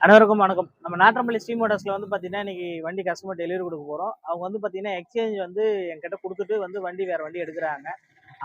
அனைவருக்கும் வணக்கம். நம்ம நாட்டம்பள்ளி ஸ்ரீ மோட்டர்ஸ்ல வந்து பாத்தீங்கன்னா இன்னைக்கு வண்டி கஸ்டமர் டெலிவரி கொடுக்க போறோம். அவங்க வந்து பாத்தீங்கன்னா எக்ஸ்சேஞ்ச் வந்து என்கிட்ட கொடுத்துட்டு வந்து வண்டி வேற வண்டி எடுக்கிறாங்க.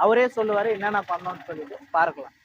அவரே சொல்லுவாரு என்னென்ன பண்ணணும்னு சொல்லிட்டு பார்க்கலாம்.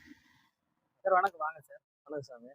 சார் வணக்கம். வாங்க சார். வணக்கம் சாமி.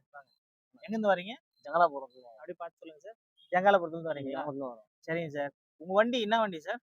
எங்கேருந்து வரீங்க ஜங்கலாபுரம் அப்படி பார்த்து சொல்லுங்க சார். ஜங்காலபுரத்துலேருந்து வரீங்களா வரோம். சரிங்க சார். உங்க வண்டி என்ன வண்டி சார்?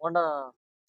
ஹோண்டா.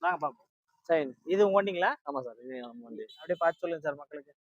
வாங்க பார்ப்போம் சைன். இது உங்க வண்டிங்களா? ஆமா சார். இது வண்டி. அப்படியே பார்த்து சொல்லுங்க சார் மக்களுக்கு.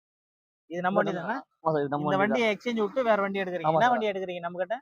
இது நம்ம வண்டி தானே சார் இந்த வண்டி வண்டியை எக்ஸ்சேஞ்ச் விட்டு வேற வண்டி எடுக்கிறீங்க. என்ன சார். வண்டி எடுக்கிறீங்க நம்ம கிட்ட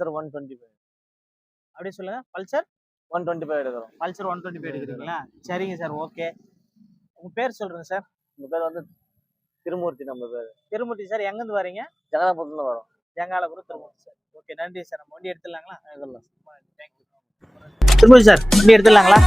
சார் ஒன் டுவெண்ட்டி ஃபைவ். அப்படியே சொல்லுங்க. பல்சர்? ஒன் டுவெண்ட்டி ஃபைவ் எடுக்கிறோம். பல்சர் ஒன் டுவெண்ட்டி எடுக்கிறீங்களா? சரிங்க சார் ஓகே. உங்க பேர் சொல்றேங்க சார். உங்க பேர் வந்து திருமூர்த்தி நம்ம பேர். திருமூர்த்தி சார் எங்கேருந்து வரீங்க? ஜங்கலாபுரத்துல வரோம். ஜங்காலபுரம் திருமூர்த்தி சார். ஓகே நன்றி சார். நம்ம வண்டி எடுத்துடலாங்களா? இதெல்லாம் திருமூர்த்தி சார் வண்டி எடுத்துடலாங்களா?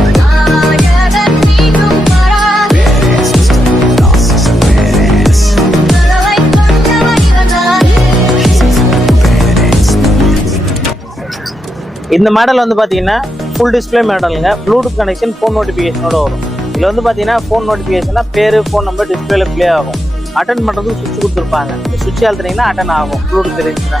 இந்த மாடல் வந்து பார்த்தீங்கன்னா ஃபுல் டிஸ்பிளே மாடலுங்க ப்ளூடூத் கனெக்ஷன் ஃபோன் நோட்டிஃபிகேஷனோட வரும். இதில் வந்து பார்த்தீங்கன்னா ஃபோன் நோட்டிஃபிகேஷனாக பேர் ஃபோன் நம்பர் டிஸ்பிளேல ப்ளே ஆகும். அட்டன் பண்ணுறதுக்கு சுவிட்ச் கொடுத்துருப்பாங்க. சுவிட்ச் அழுத்துனீங்கன்னா அட்டன் ஆகும். ப்ளூடூத் தெரிஞ்சுன்னா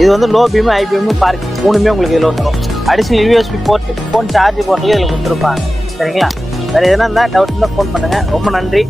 இது வந்து low beam high beam parking மூணுமே உங்களுக்கு இதில் வந்துடும் additional USB port phone charge போடுறதுக்கு இதில் கொடுத்துருப்பாங்க. சரிங்களா? வேறு எதனா இருந்தால் டவுட் இருந்தால் ஃபோன் பண்ணுங்கள் ரொம்ப நன்றி.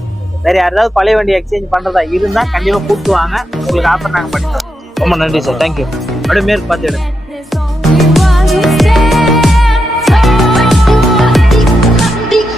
வேறு யாராவது பழைய வண்டி எக்ஸ்சேஞ்ச் பண்ணுறதா இருந்தால் கண்டிப்பாக கூப்பிட்டு வாங்க. உங்களுக்கு ஆஃபர் நாங்கள் பண்ணித்தரோம். ரொம்ப நன்றி சார் தேங்க்யூ அப்படியே மேற்கு பார்த்து எடுங்க.